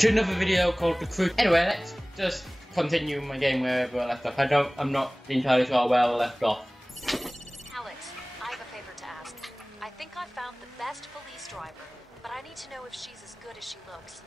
to another video called The Crew. Anyway, let's just continue my game wherever I left off. I don't, I'm not entirely sure where I left off. Alex, I have a favor to ask. I think I found the best police driver, but I need to know if she's as good as she looks.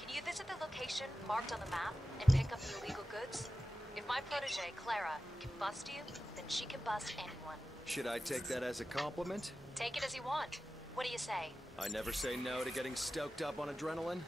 Can you visit the location marked on the map and pick up the illegal goods? If my protege, Clara, can bust you, then she can bust anyone. Should I take that as a compliment? Take it as you want. What do you say? I never say no to getting stoked up on adrenaline.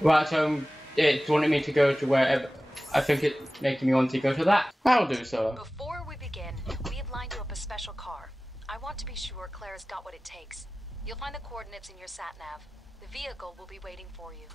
Right, so um, it's wanting me to go to wherever. I think it's making me want to go to that. I'll do so. Before we begin, we have lined you up a special car. I want to be sure Clara's got what it takes. You'll find the coordinates in your sat nav. The vehicle will be waiting for you.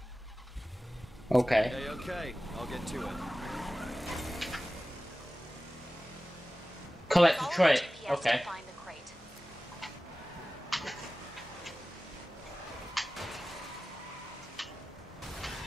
Okay. Hey, okay, I'll get to it. Collect Follow the tray. Okay. to find the crate.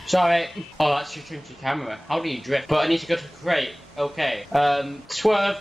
Sorry. Oh, that's your trinity camera. How do you drift? But I need to go to crate. Okay. Um, swerve.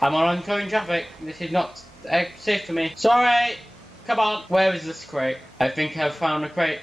I'm on oncoming traffic. This is not uh, safe for me. Sorry. Come on. Where is this crate? I think I've found a crate.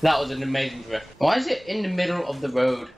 That was an amazing drift. Why is it in the middle of the road?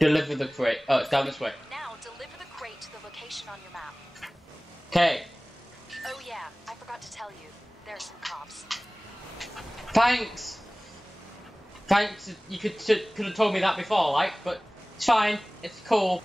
Deliver the crate. Oh, it's down this way. Location on your map. Okay. Oh yeah, I forgot to tell you. There are some cops. Thanks. Thanks. You could could have told me that before, like, but it's fine. It's cool.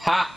Ha.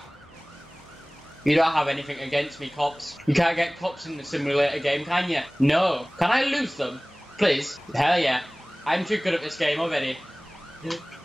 You don't have anything against me, cops. You can't get cops in the simulator game, can you? No. Can I lose them? Please? Hell yeah. I'm too good at this game already.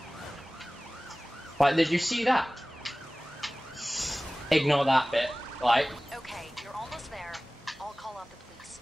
Like, did you see that? Ignore that bit. Like, Okay, you're almost there. I'll call out the police.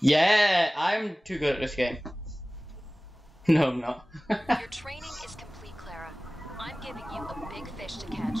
Yeah, I'm too good at this game. No, I'm not. Your training is complete, Clara. I'm giving you a big fish to catch,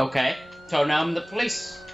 okay, so now I'm the police.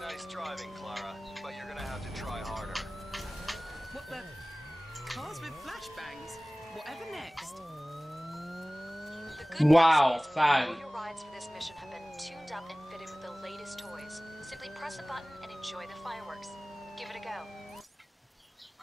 Nice driving, Clara, but you're gonna have to try harder. What the? Cars with flashbangs? Whatever next? The good Wow, news all your rides for this mission have been tuned up and fitted with the latest toys. Simply press a button and enjoy the fireworks. Give it a go.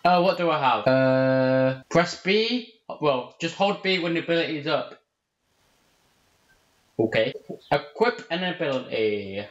Uh, what do I have? Uh, press B. Well, just hold B when the ability is up. Okay. Equip an ability.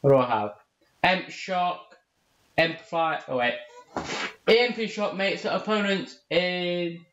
What do I have? Amp shock. Amplify. Oh wait. EMP shock makes the opponent in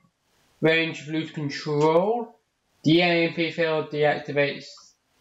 range of lose control. The EMP field deactivates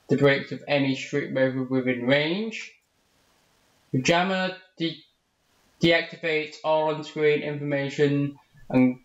the brakes of any street mover within range. The jammer de deactivates all on-screen information and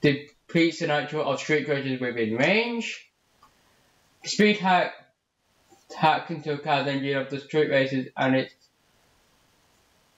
depletes the nitro of street creatures within range. Speed hack hacks into a car's engine of the street races and it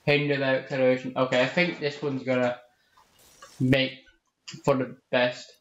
hinder their acceleration. Okay, I think this one's gonna make for the best.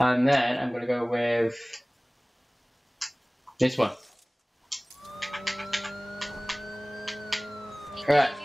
And then I'm gonna go with this one. Alright.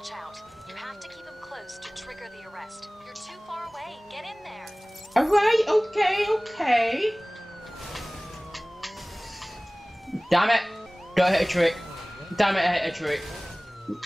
Watch out. You have to keep him close to trigger the arrest. You're too far away. Get in there. Alright, okay, okay. Damn it! Don't hit a tree. Damn it, I hit a tree.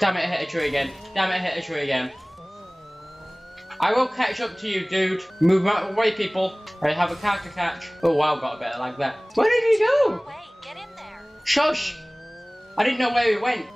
Damn it, I hit a tree again. Damn it, I hit a tree again. I will catch up to you, dude. Move out of the way, people. I have a cat to catch. Oh wow, got a better like that. Where did he go? away. Get in there. Shush! I didn't know where he went.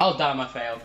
Oh damn, I failed.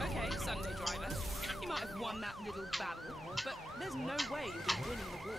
Okay, Sunday driver. You might have won that little battle, but there's no way you'll be winning the war.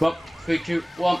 Well, three, two, one.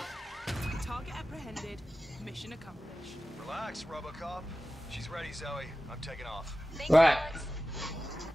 Target apprehended, mission accomplished. Relax, Robocop. She's ready, Zoe. I'm taking off. Thanks, Right.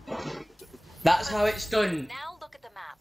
Alex. That's how it's done. Now look at the map.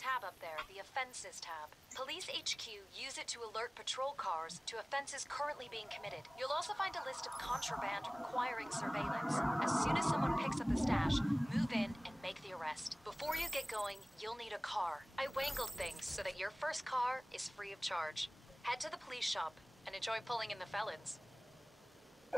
Tab up there, the Offenses tab. Police HQ use it to alert patrol cars to offenses currently being committed. You'll also find a list of contraband requiring surveillance. As soon as someone picks up the stash, move in and make the arrest. Before you get going, you'll need a car. I wangled things so that your first car is free of charge. Head to the police shop and enjoy pulling in the felons.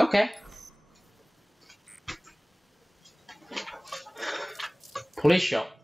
Okay. Police shop.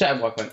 Set of weapon.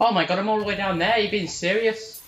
Oh my god, I'm all the way down there. Are You being serious?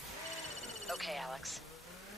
Okay, Alex.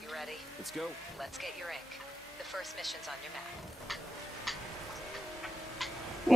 You ready? Let's go. Let's get your ink. The first mission's on your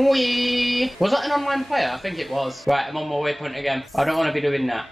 map. Wee. Was that an online player? I think it was. Right, I'm on my waypoint again. I don't want to be doing that.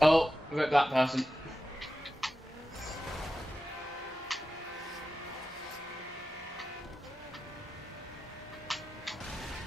Oh, rip that person.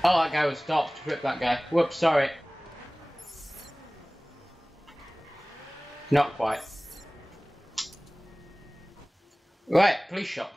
Oh, that guy was stopped. Rip that guy. Whoops, sorry. Not quite. Right, police shop.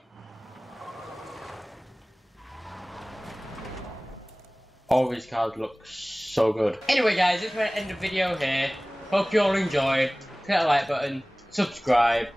All these cards look so good. Anyway guys, this is where I end the video here. Hope you all enjoyed. Click the like button, subscribe,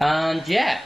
and yeah.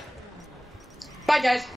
Bye guys.